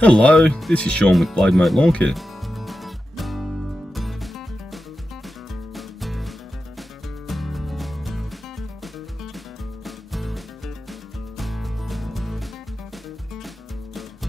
Hello, this is Sean with Blade Mate Lawn Care.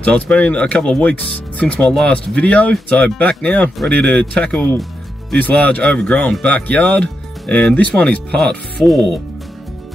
So it's been a couple of weeks since my last video, so back now, ready to tackle this large overgrown backyard. And this one is part four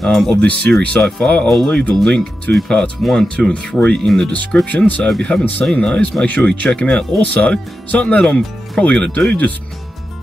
um, of this series so far. I'll leave the link to parts one, two, and three in the description. So if you haven't seen those, make sure you check them out. Also, something that I'm probably going to do, just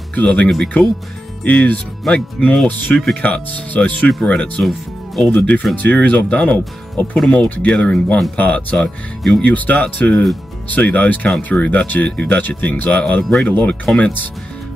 because I think it'd be cool, is make more super cuts, so super edits of all the different series I've done. I'll, I'll put them all together in one part. So you'll, you'll start to see those come through. That's your, that's your things. I, I read a lot of comments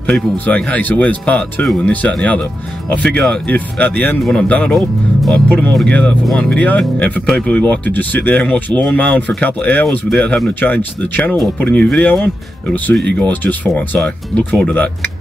people saying, hey, so where's part two and this, that and the other. I figure if at the end when I'm done it all, I put them all together for one video. And for people who like to just sit there and watch lawn mowing for a couple of hours without having to change the channel or put a new video on, it'll suit you guys just fine. So look forward to that.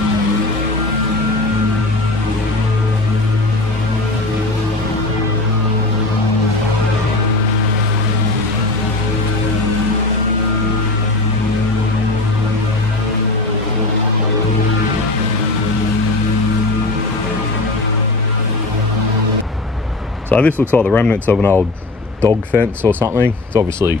This looks like the remnants of an old dog fence or something. It's obviously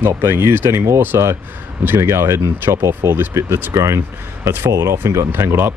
not being used anymore, so I'm just going to go ahead and chop off all this bit that's grown, that's fallen off and gotten tangled up.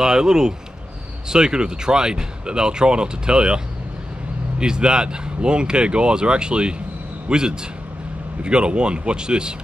So a little secret of the trade that they'll try not to tell you is that lawn care guys are actually wizards. If you've got a wand, watch this.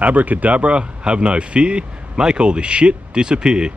Abracadabra, have no fear, make all this shit disappear.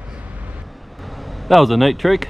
That was a neat trick.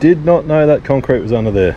Did not know that concrete was under there.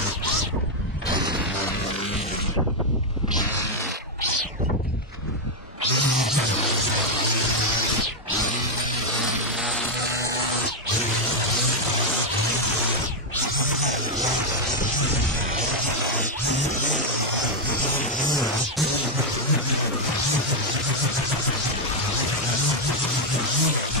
Yeah.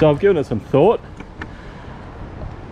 So I've given it some thought.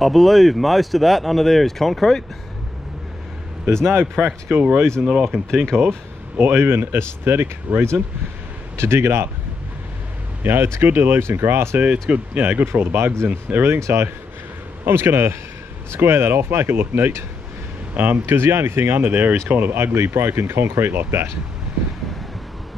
I believe most of that under there is concrete. There's no practical reason that I can think of, or even aesthetic reason, to dig it up. You know, it's good to leave some grass here. It's good, you know, good for all the bugs and everything. So I'm just gonna square that off, make it look neat. Because um, the only thing under there is kind of ugly, broken concrete like that.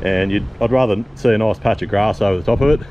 And I'd rather see a nice patch of grass over the top of it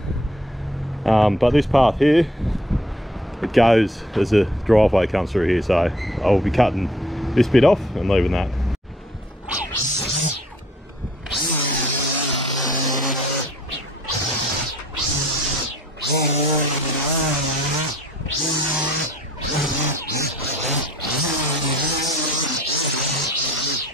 um, but this path here it goes as a driveway comes through here so I'll be cutting this bit off and leaving that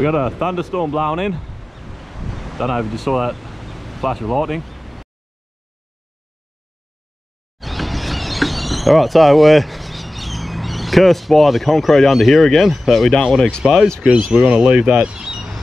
We got a thunderstorm blowing in. Don't know if you just saw that flash of lightning. All right, so we're cursed by the concrete under here again that we don't want to expose because we want to leave that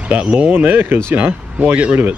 that lawn there because you know why get rid of it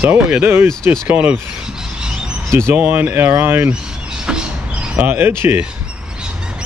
so what gonna do is just kind of design our own uh, edge here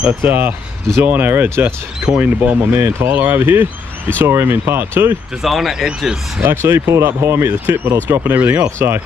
that's uh design our edge that's coined by my man tyler over here you saw him in part two. Designer edges. Actually, he pulled up behind me at the tip, but I was dropping everything off. So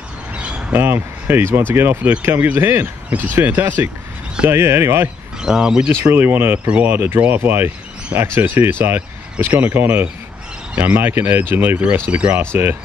um, he's once again offered to come and give us a hand, which is fantastic. So yeah, anyway, um, we just really want to provide a driveway access here. So we're just going to kind of you know, make an edge and leave the rest of the grass there.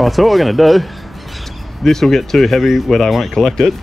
All right, so what we're gonna do, this will get too heavy where they won't collect it.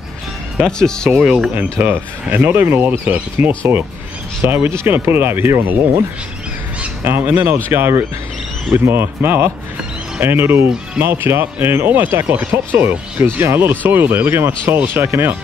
That's just soil and turf, and not even a lot of turf, it's more soil. So we're just gonna put it over here on the lawn, um, and then I'll just go over it with my mower, and it'll mulch it up and almost act like a topsoil, because you know, a lot of soil there, look how much soil is shaking out.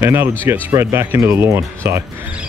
And that'll just get spread back into the lawn, so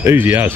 easy as.